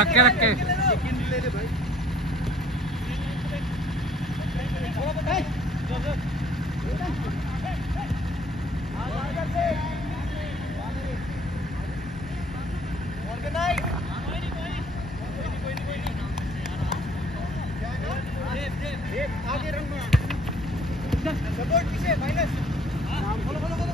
La cara que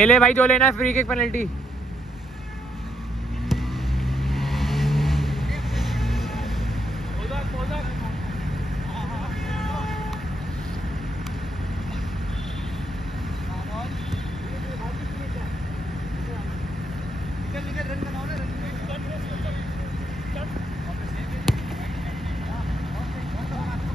ले ले भाई जो लेना है फ्री किक पेनल्टी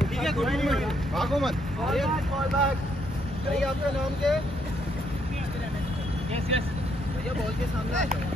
ठीक है गुड मूवमेंट भागो मत। कॉल बैक भैया आपका नाम के यस यस भैया बॉल के सामने आ जाओ।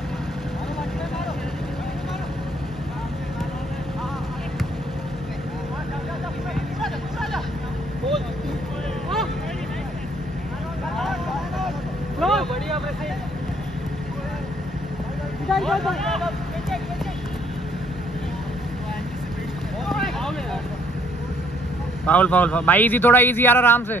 फाउल फाउल फाउल भाई इजी थोड़ा इजी यार, आराम से।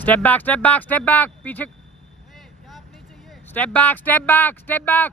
Step back step back step back पीछे step back step back step back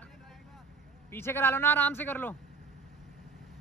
पीछे करा लो ना, आराम से कर लो।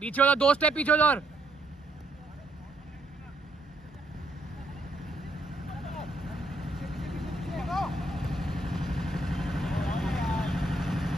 पीछे हो जाओ, दो स्टेप पीछे उधर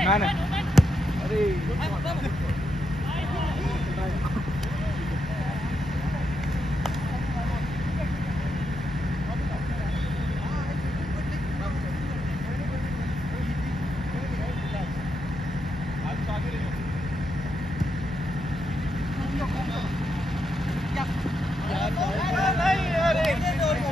mana.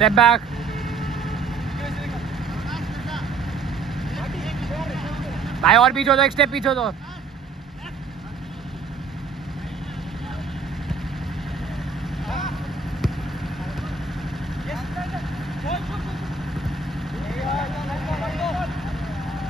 स्टेप बैक भाई और पीछे दो एक स्टेप पीछे दो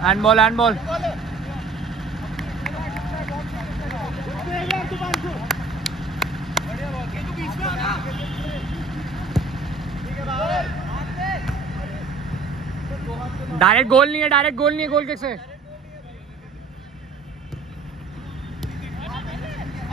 हैंड बॉल गोल नहीं है डायरेक्ट गोल नहीं है गोल किक से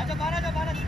आजा बाहर आजा बाहर आजा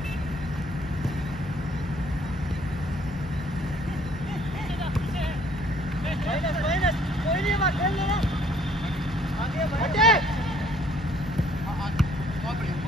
माइनस माइनस कोई नहीं बात खेल लेना आगे बढ़े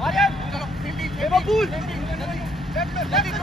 आगे चलो फील्डिंग ए बबूल लेफ़्ट में लेफ़्ट में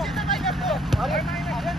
अरे माइनस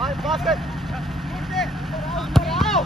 माइनस बास्केट शूट दे आओ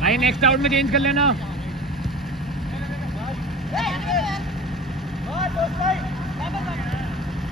भाई नेक्स्ट आउट में चेंज कर लेना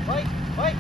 भाई भाई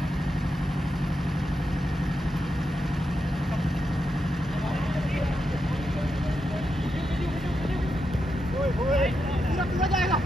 पूरा पूरा जाएगा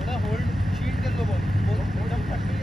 थोड़ा होल्ड शील्ड कर लो बॉल होल्ड अप फट गई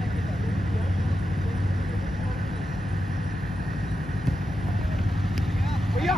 भैया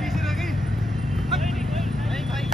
पीछे रह गई नहीं भाई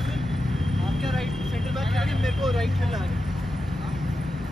आप क्या राइट सेंटर बैक खिलाड़ी मेरे को राइट खेलना है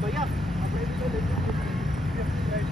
भैया अपने भी तो लेके राइट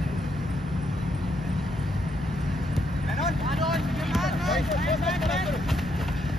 मैनन मैनन ये मार मार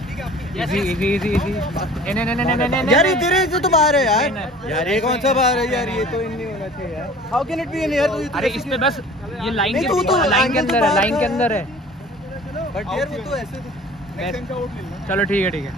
ठीक है आपकी इजी इजी इजी इजी नहीं नहीं नहीं नहीं नहीं यार इधर से तो बाहर है यार। यार ये कौन सा बाहर है यार? ये तो इन नहीं होना चाहिए यार। How can it be in यार तू अरे इसमें बस ये लाइन के तो- तो लाइन के तो अंदर है लाइन के अंदर है। बट यार वो तो ऐसे लो चलो ठीक है ठीक है।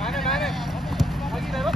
माने माने आगे रहो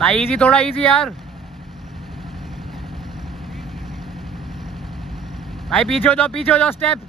भाई इजी थोड़ा इजी यार। भाई पीछे हो जाओ पीछे हो जाओ स्टेप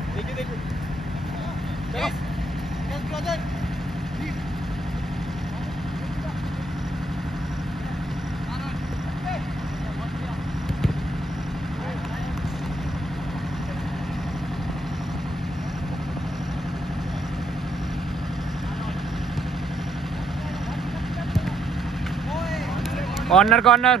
कॉर्नर कॉर्नर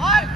और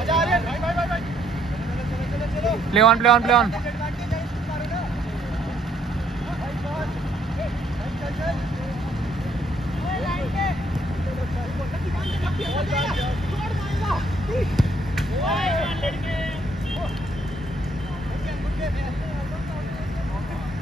आजा आर्यन भाई भाई भाई भाई चलो चलो चलो play on play on play on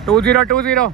two zero two zero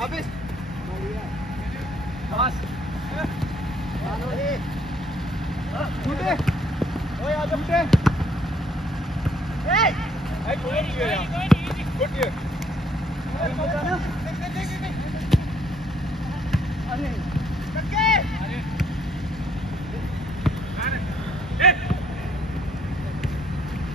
अब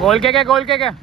गोल के क्या गोल के क्या?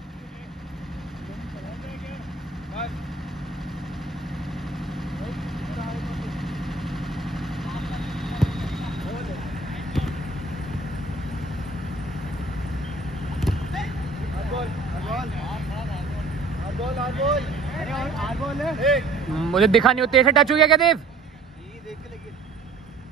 मुझे दिखा नहीं से टच हो गया क्या देव?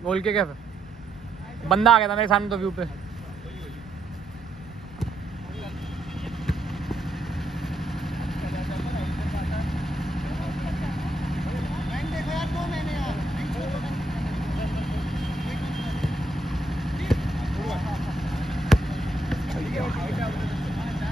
गोल के क्या बंदा आ गया था मेरे सामने तो व्यू पे।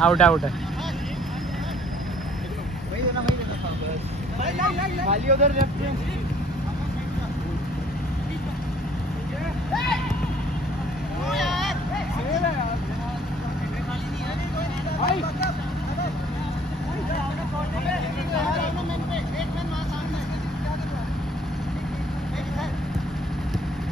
आउट आउट है खाली उधर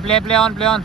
play play on play on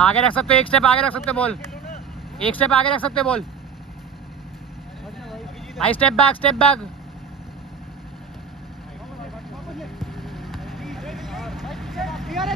आगे रख सकते एक स्टेप आगे रख सकते बॉल। एक स्टेप आगे रख सकते बॉल। आई step back step back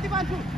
Deepanshu.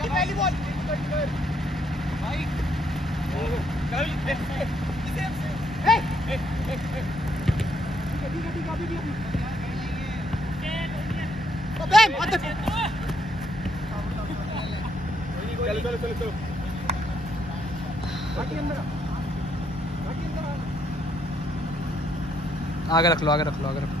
आगे रख लो आगे रख लो आगे रख लो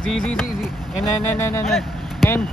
easy, easy, easy. In, in, in, in, in, in. In.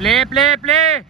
Play, play, play.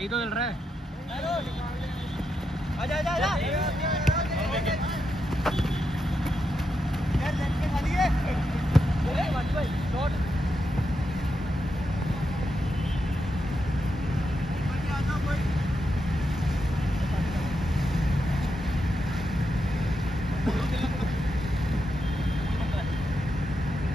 सही तो चल रहा है आजा आजा आजा यार लेफ़्ट पे खाली है भाई shot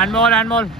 and more and more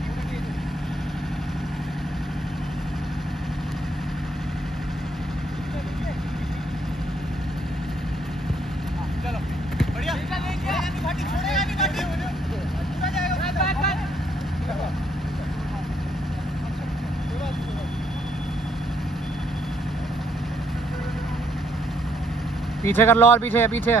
पीछे कर लो और पीछे पीछे।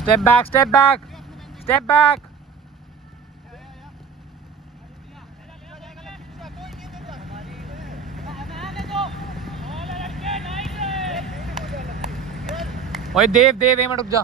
Step back step back step back ओए देव देव मिनट रुक जा।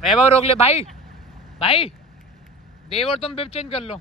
वैभव रोक ले। भाई भाई, देव और तुम बिप चेंज कर लो।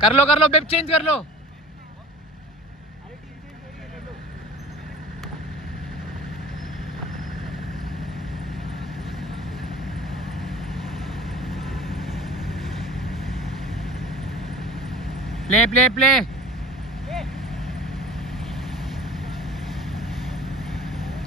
कर लो कर लो बिप चेंज कर लो। प्ले प्ले प्ले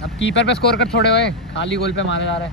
अब कीपर पे स्कोर कर छोड़े हुए। खाली गोल पे मारे जा रहे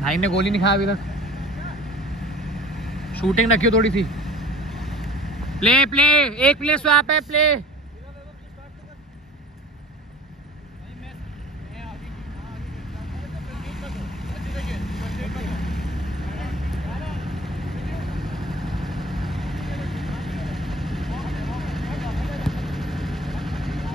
भाई ने गोली नहीं खाया अभी तक। शूटिंग रखी हो थोड़ी सी। प्ले प्ले एक प्ले स्वाप है प्ले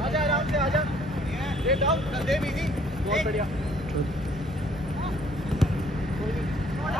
आजा आराम से आजा दे डाउन दे इजी बहुत बढ़िया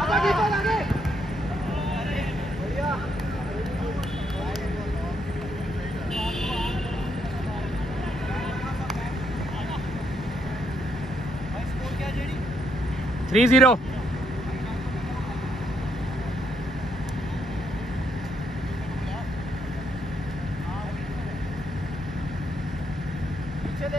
आजा कीपर आगे बढ़िया भाई स्कोर क्या है जेडी थ्री ज़ीरो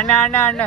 आंडे आंडे आंडे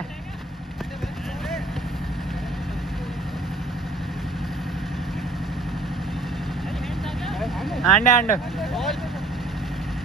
आंडे आंडे।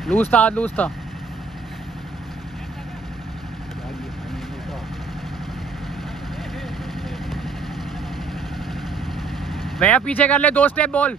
लूज था लूज था। भैया, पीछे कर ले, दो स्टेप बोल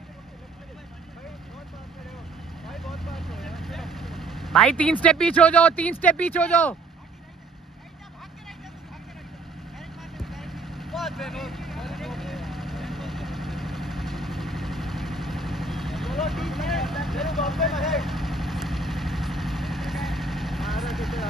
भाई, तीन स्टेप पीछे हो जाओ, तीन स्टेप पीछे हो जाओ।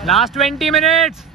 Last 20 minutes.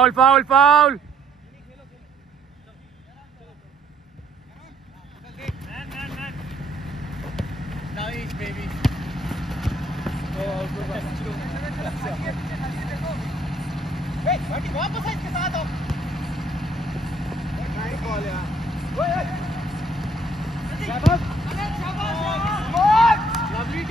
Foul, foul, foul.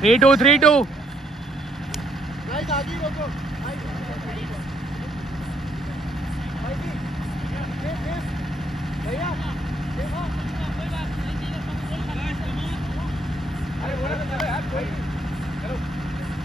Three two three two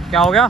क्या हो गया?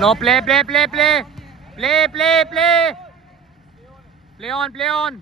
No, play, play, play, play. Play, play, play. Play on, play on.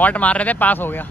हॉट मार रहे थे पास हो गया।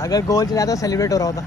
अगर गोल चला तो सेलिब्रेट हो रहा होता।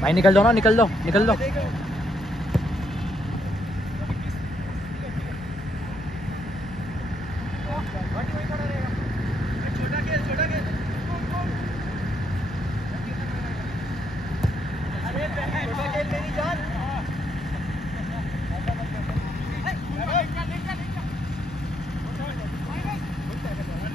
भाई, निकल दो ना, निकल दो निकल दो।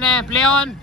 इन है in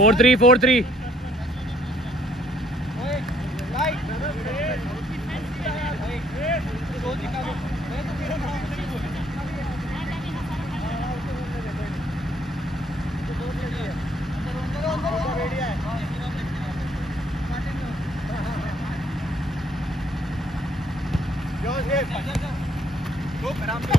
four three four three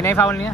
नहीं नहीं फाउल नहीं है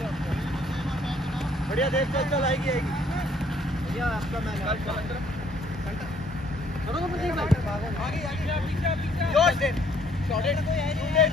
बढ़िया देख चल चल आएगी आएगी बढ़िया आपका मैच करो तो मुझे आगे आगे जोश दे shot it shoot it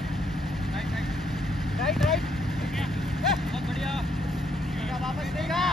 right right बहुत बढ़िया वापस देगा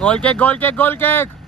goal kick goal kick goal kick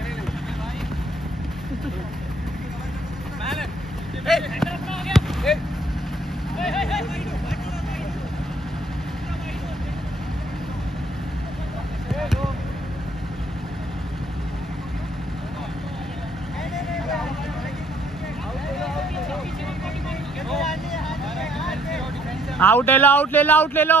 ले लो आउट ले लो आउट ले लो।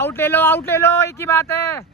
आउट ले लो आउट ले लो एक ही बात है।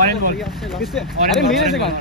ऑरेंज बॉल किससे? अरे मेरे से कहा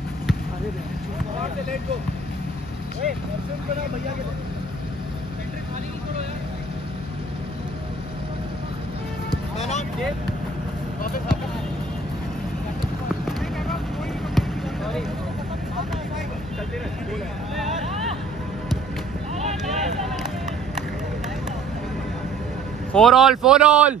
all, all.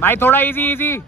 भाई थोड़ा easy easy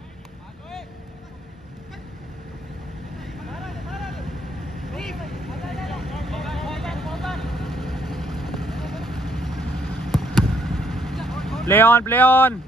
Play on, play on.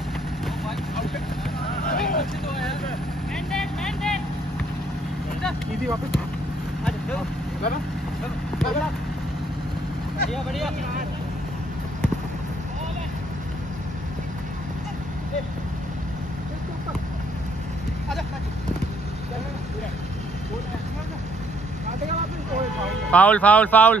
Foul, foul foul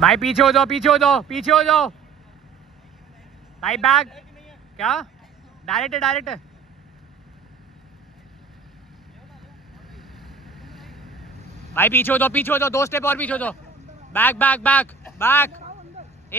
भाई पीछे हो जाओ पीछे हो जाओ पीछे हो जाओ। भाई बैग। क्या? डायरेक्ट है डायरेक्ट भाई पीछे हो जाओ पीछे हो जाओ दो स्टेप और पीछे हो जाओ। बैक बैक बैक बैक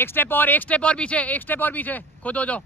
एक स्टेप और एक स्टेप और पीछे एक स्टेप और पीछे। खुद हो जाओ।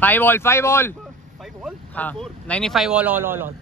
फाइव ऑल फाइव ऑल हाँ। नहीं नहीं five all all all all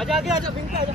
आजा आगे आजा आजा।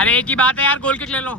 अरे, एक ही बात है यार गोल किक ले लो।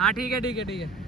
हाँ ठीक है ठीक है ठीक है।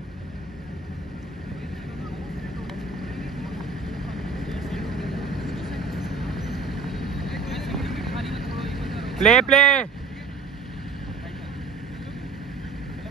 Play play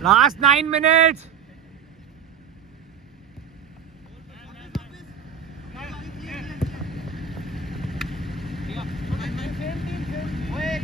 last nine minutes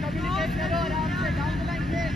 communicate करो आराम से डाउन द लाइन खेल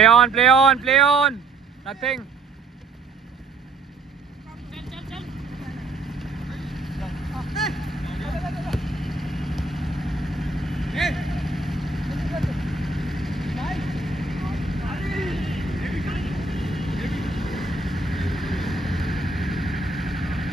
Play on, play on, play on. Nothing.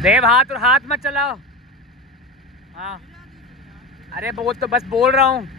Dev हाथ और हाथ मत चलाओ हाँ अरे वो तो बस बोल रहा हूँ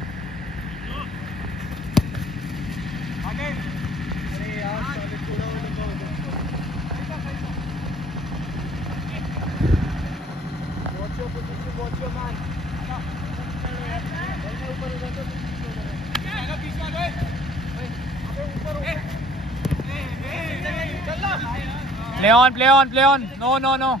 Play on, play on, play on. No, no, no.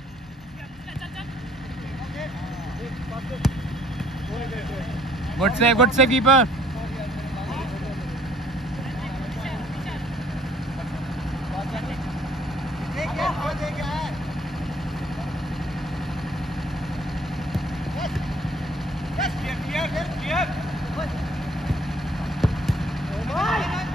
Good save, good save, keeper.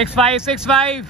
Six five six five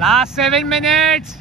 last seven minutes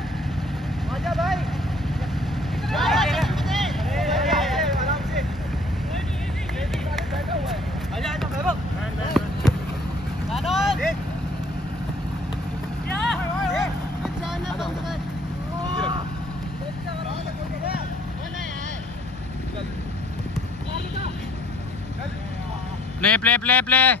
Play, play, play,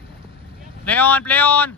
play. On, play on.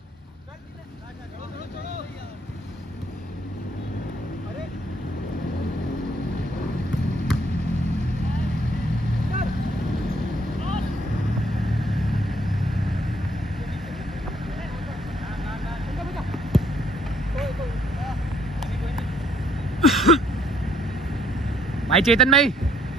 भाई चेतन भाई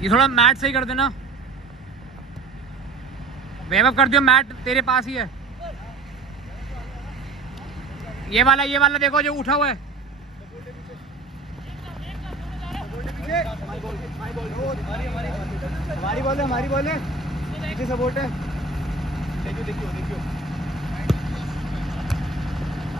ये थोड़ा मैट सही कर देना वैभव कर दियो मैट तेरे पास ही है। ये वाला ये वाला देखो जो उठा हुआ है। हमारी बॉल है हमारी बॉल है। पीछे सपोर्ट है। देखियो देखियो देखियो।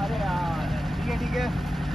अरे यार ठीक है ठीक है।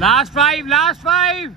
लास्ट फाइव लास्ट फाइव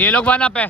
ये लोग वन अप है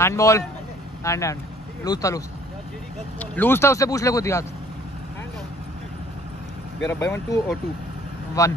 hand ball hand hand loose था लूज लूज था उससे पूछ ले कोई याद मेरा बाय वन टू और टू वन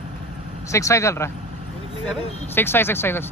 सिक्स चल रहा है। Six five six six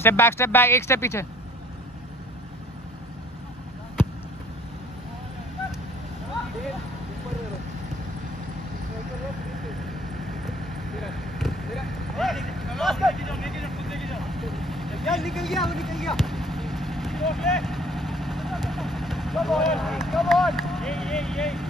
step back step back एक स्टेप पीछे यार निकल गया वो निकल गया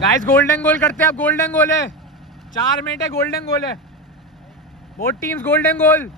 गाइस गोल्डन गोल करते हैं अब गोल्डन गोल है। चार मिनट है गोल्डन गोल है। Both teams golden goal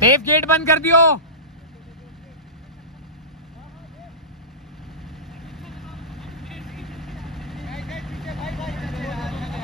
safe gate बंद कर दियो।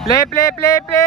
प्ले प्ले प्ले प्ले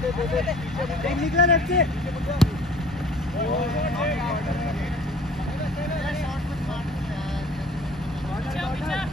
निकला नेट से easy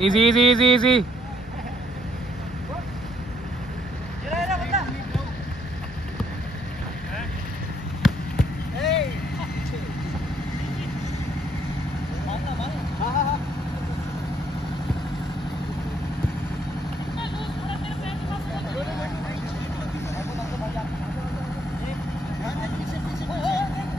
Easy, easy, easy, easy.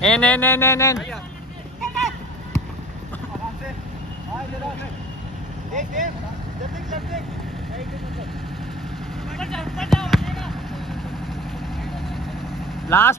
En, en, en, en, en.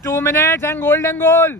Two minutes and golden goal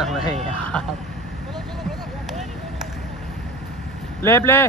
अबे यार प्ले प्ले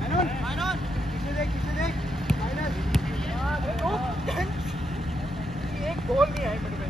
मैनून मैनून पीछे देख पीछे देख माइनस एक गोल नहीं है मेरे पे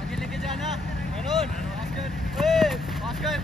आगे लेके जाना मैनून भास्कर ओए भास्कर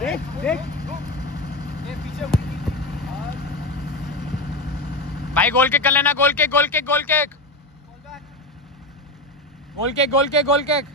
देख देख ये पीछे भाई गोल किक कर लेना, goal kick goal kick goal kick. Goal kick goal kick, goal minute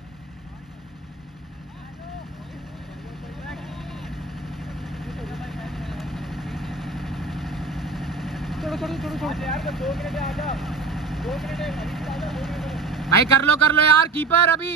भाई, कर लो कर लो यार, कीपर अभी।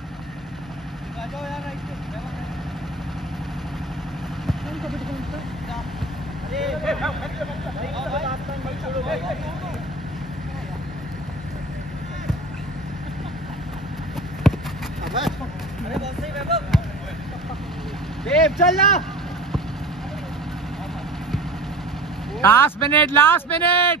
minute, last minute,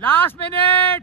last minute.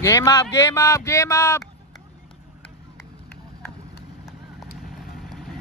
Game up, game up, game up.